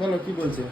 বলো কি বলছে?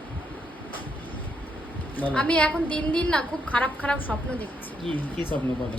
আমি এখন দিন দিন না খুব খারাপ খারাপ স্বপ্ন দেখছি। কি কি স্বপ্ন বলো?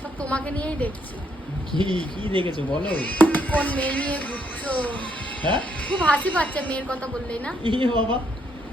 সব তোমাকে নিয়েই দেখছি। কি কি দেখেছ বলো? কোন মেয়ে নিয়ে ঘুরছো? হ্যাঁ? খুব হাসি পাচ্ছে মেয়ের কথা বললেই না? ই বাবা।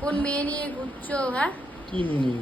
কোন মেয়ে নিয়ে ঘুরছো হ্যাঁ? কি নিয়ে নিয়ে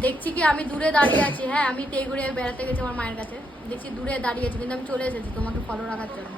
দেখছি কি আমি দূরে দাঁড়িয়ে আছি হ্যাঁ? আমি তেগুড়ে বেড়াতে গেছি আমার মায়ের কাছে। দেখছি দূরে দাঁড়িয়ে আছি কিন্তু আমি চলে এসেছি তোমাকে ফলো রাখার জন্য।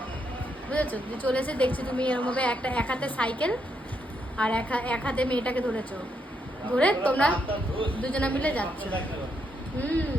বুঝেছ? চলে এসে দেখছি তুমি এরমভাবে একটা এক হাতে সাইকেল আর এক এক হাতে মেয়েটাকে ধরেছো। ধরে তোমরা দুজনে মিলে যাচ্ছ। হুম।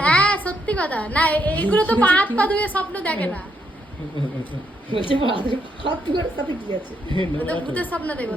হ্যাঁ সত্যি কথা। না এইগুলো তো পা হাত পা ধুয়ে স্বপ্ন দেখে না। বলছে হাত হাত ধোয়ার সাথে কি আছে? ও ভূতের স্বপ্ন দেখো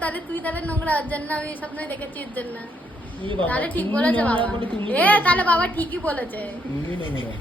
তাহলে। তুই তাহলে নোংরা ওর জন্য আমি স্বপ্নই দেখেছি এর জন্য। তাহলে ঠিক বলেছে বাবা। এ তাহলে বাবা ঠিকই বলেছে।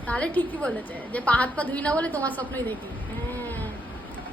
তাহলে ঠিকই বলেছে যে পা হাত পা ধুই না বলে তোমার স্বপ্নই দেখি। হ্যাঁ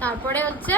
তারপরে হচ্ছে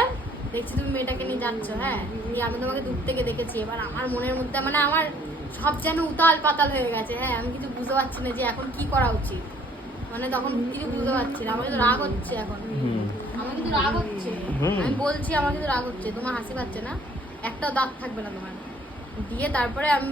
দেখছি তুমি মেয়েটাকে নিয়ে যাচ্ছ হ্যাঁ? দিয়ে আমি তোমাকে দূর থেকে দেখেছি। এবার আমার মনের মধ্যে মানে আমার সব যেন উতাল পাতাল হয়ে গেছে হ্যাঁ? আমি কিছু বুঝতে পারছি না যে এখন কি করা উচিত। মানে তখন কিছু বুঝতে পারছি না। আমার কিন্তু রাগ হচ্ছে এখন। আমার কিন্তু রাগ হচ্ছে। আমি বলছি আমার কিন্তু রাগ হচ্ছে। তোমার হাসি পাচ্ছে না। একটা দাঁত থাকবে না তোমার। দিয়ে তারপরে আমি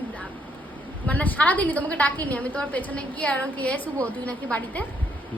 মানে সারাদিনই তোমাকে ডাকিনি। আমি তোমার পেছনে গিয়ে আর কি এ শুভ তুই নাকি বাড়িতে?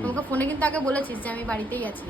তোমাকে ফোনে কিন্তু আগে বলেছিস যে আমি বাড়িতেই আছি।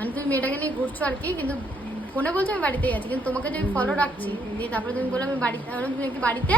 মানে তুমি মেয়েটাকে নিয়ে ঘুরছো আর কি কিন্তু ফোনে বলছো আমি বাড়িতেই আছি কিন্তু তোমাকে আমি ফলো রাখছি দিয়ে তারপরে তুমি বলে আমি বাড়িতে তুমি কি বাড়িতে?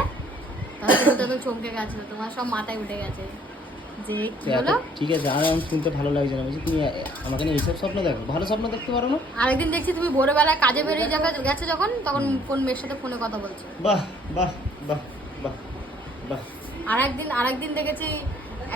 তাহলে চমকে গেছো তোমার সব মাথায় উঠে গেছে। যে কি হলো? ঠিক আছে আর আমি শুনতে ভালো লাগছে না বলছি তুমি আমাকে নিয়ে এইসব স্বপ্ন দেখো ভালো স্বপ্ন দেখতে পারো না? আরেকদিন দেখছি তুমি কাজে বেরিয়ে যাবে গেছে যখন তখন কোন মেয়ের সাথে ফোনে কথা বলছো। বাহ বাহ বাহ বাহ বাহ। আর একদিন আর একদিন দেখেছি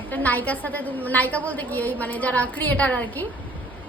একটা নায়িকার সাথে নায়িকা বলতে কি ওই মানে যারা ক্রিয়েটার আর কি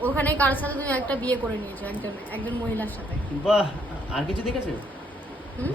ওখানে কার সাথে তুমি একটা বিয়ে করে নিয়েছো একজন একজন মহিলার সাথে? বাহ আর কিছু দেখেছ?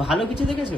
ভালো কিছু দেখেছ?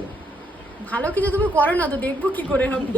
ভালো কিছু তুমি করো না তো দেখব কি করে আমি।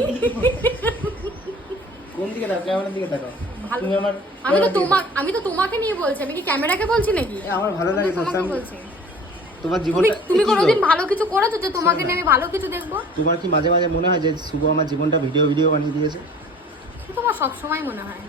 কোন দিকে দেখো ক্যামেরার দিকে ভালো তুমি আমার আমি তো ক্যামেরার দিকে তোমা আমি তো তোমাকে নিয়ে বলছি আমি কি ক্যামেরাকে বলছি নাকি? আমার ভালো লাগে তোমাকে আমি- বলছি। তোমার তুমি জীবনটা তুমি? কোনোদিন ভালো কিছু করেছ যে তোমাকে নিয়ে আমি ভালো কিছু দেখব? তোমার কি মাঝে মাঝে মনে হয় যে শুভ আমার জীবনটা ভিডিও ভিডিও বানিয়ে দিয়েছে? তোমার সব সময় মনে হয়।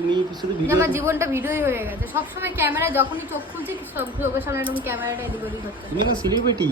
তুমি শুধু ভিডিও আমার জীবনটা ভিডিওই হয়ে গেছে। সবসময় ক্যামেরা যখনই চোখ খুলছি সব চোখের সামনে এরকম ক্যামেরাটা এদিক ওদিক হচ্ছে তুমি এখন সেলিব্রিটি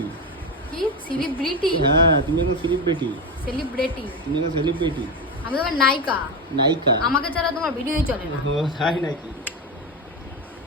কি? সেলিব্রিটি হ্যাঁ তুমি এখন সেলিব্রিটি সেলিব্রিটি তুমি এখন সেলিব্রিটি আমি তোমার নায়িকা। নায়িকা। আমাকে ছাড়া তোমার ভিডিওই চলে না। ও, তাই নাকি?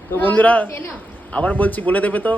তো বন্ধুরা আবার বলছি বলে দেবে তো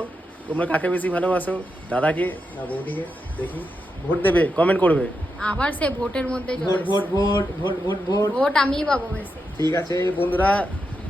তোমরা কাকে বেশি ভালোবাসো? দাদাকে না বৌদিকে? দেখি। ভোট দেবে কমেন্ট করবে। আবার সে ভোটের মধ্যে vote vote vote vote vote vote. Vote আমিই পাবো বেশি। ঠিক আছে বন্ধুরা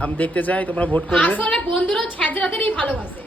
আমি দেখতে চাই তোমরা ভোট করবে। আসলে বন্ধুরা ছ্যাঁচড়াদেরই ভালোবাসে।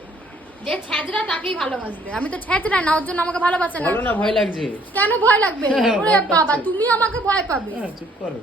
যে ছ্যাঁচড়া তাকেই ভালোবাসবে। আমি তো ছ্যাঁচড়া না ওর জন্য আমাকে ভালোবাসে না। বলো না ভয় লাগছে। কেন ভয় লাগবে? ওরে ভয় বাবা তুমি আমাকে ভয় পাবে। হ্যাঁ, চুপ করো।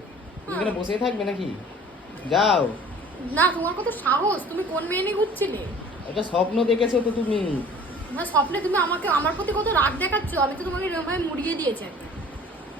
এখানে বসেই থাকবে নাকি? যাও। না তোমার কত সাহস? তুমি কোন মেয়ে নিয়ে ঘুরছিলে? একটা স্বপ্ন দেখেছ তো তুমি? আমার স্বপ্নে তুমি আমাকে আমার প্রতি কত রাগ দেখাচ্ছ আমি তো তোমাকে এরকম ভাবে মুড়িয়ে দিয়েছি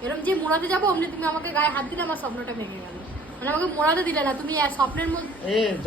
এরকম যে মোড়াতে যাব অমনি তুমি আমাকে গায়ে হাত দিলে আমার স্বপ্নটা ভেঙে গেল। মানে আমাকে মোড়াতে দিলে না তুমি স্বপ্নের মধ্যে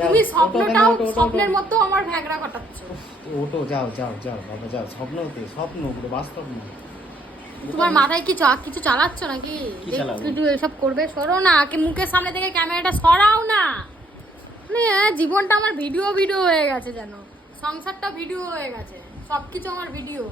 তুমি স্বপ্নটাও স্বপ্নের। মতো আমার ভ্যাগড়া ঘটাচ্ছ ওটো যাও যাও যাও বাবা যাও স্বপ্নতে স্বপ্ন পুরো বাস্তব না তোমার মাথায় কি কিছু চালাচ্ছ নাকি? কিছু এসব করবে সরো না কি মুখের সামনে থেকে ক্যামেরাটা সরাও না। মানে হ্যাঁ, জীবনটা আমার ভিডিও ভিডিও হয়ে গেছে যেন সংসারটা ভিডিও হয়ে গেছে। সবকিছু আমার ভিডিও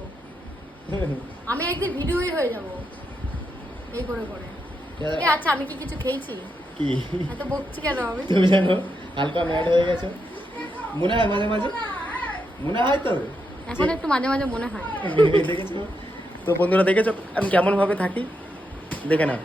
আমি একদিন ভিডিওই হয়ে যাব। এই করে করে। এ আচ্ছা আমি কি কিছু খেয়েছি? কি? এত বকছি কেন আমি? তুমি জানো হালকা ম্যাড হয়ে গেছো। মনে হয় মাঝে মাঝে? মনে হয় তো? এখন একটু মাঝে মাঝে মনে হয়। দেখেছ? তো বন্ধুরা দেখেছ? আমি কেমন ভাবে থাকি? দেখে না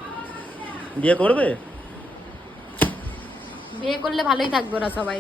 বিয়ে করবে? বিয়ে করলে ভালোই থাকবে ওরা সবাই।